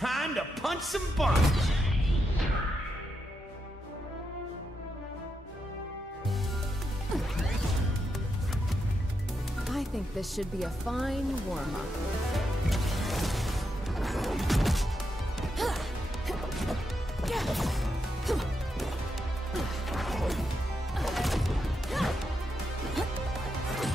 Time to punch some buns. I think this should be a fine warm-up.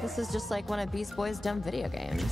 This is just like one of Beast Boy's dumb video games.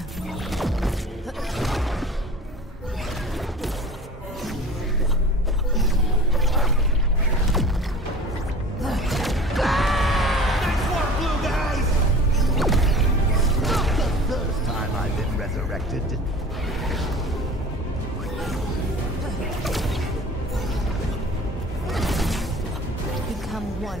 Totally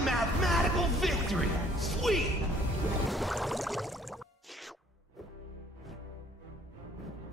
mathematical victory. Sweet.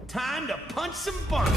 Time to punch some buns.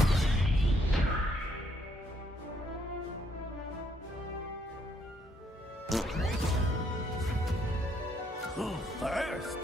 Who first?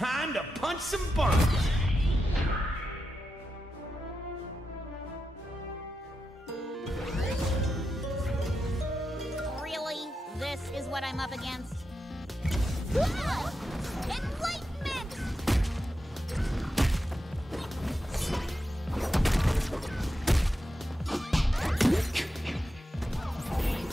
Time to punch some buns.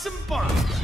Some buns.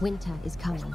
Winter is coming.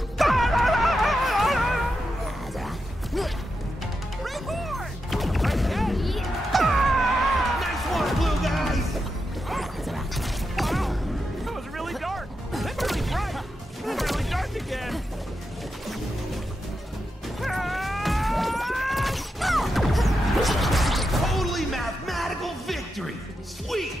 Sweet!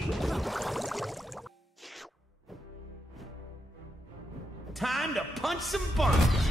Time to punch some buns!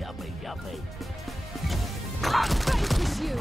yummy, yummy. It's you.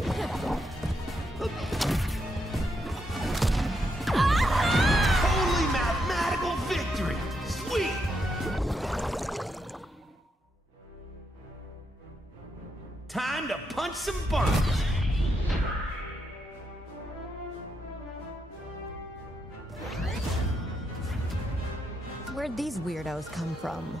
These weirdos come from?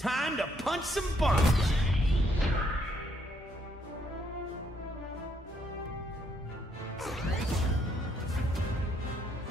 Time to punch some buns!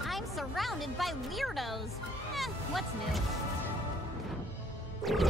I'm surrounded by weirdos. Eh, what's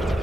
new?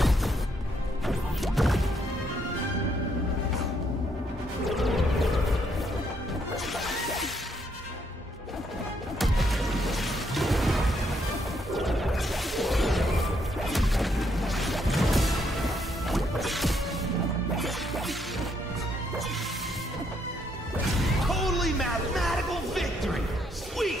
Totally mathematical victory! Sweet!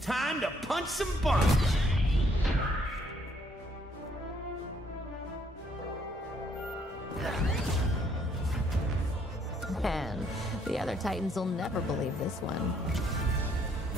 Time to punch some bumps! Man, the other Titans will never believe this one.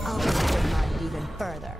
I'll push their mind even further.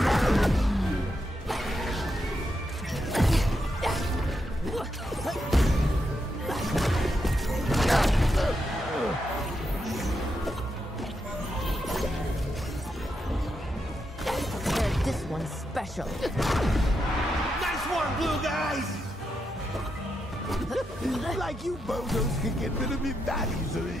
Bozos can get rid of me that easily.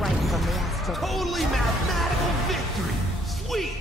Right from the Astral. Totally mathematical victory! Sweet!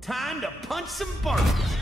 Time to punch some buttons!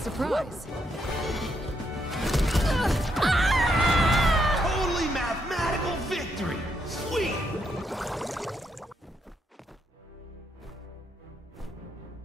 Surprise. Totally mathematical victory! Sweet!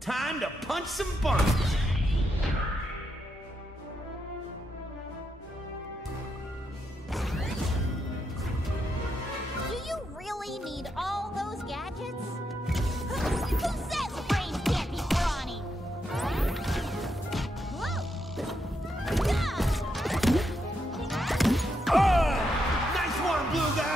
Time to punch some buttons!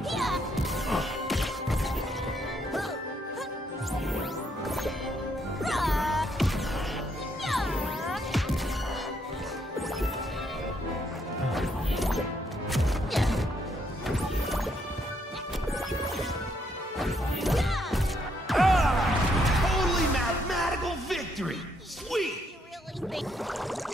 Not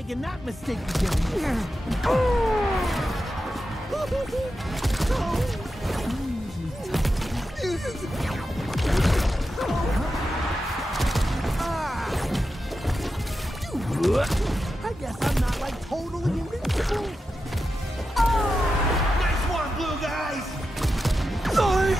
making that mistake again. I guess I'm not like totally invincible. Ah! Nice one, blue guys! Totally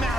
mathematical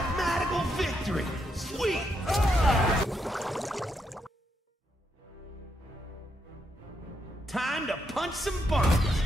punch some buttons!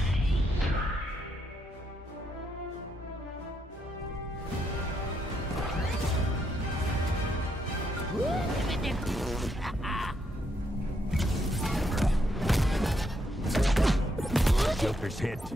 Joker's hit. Nice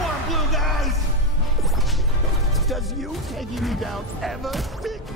one, blue guys! Does you taking me down ever speak Batman?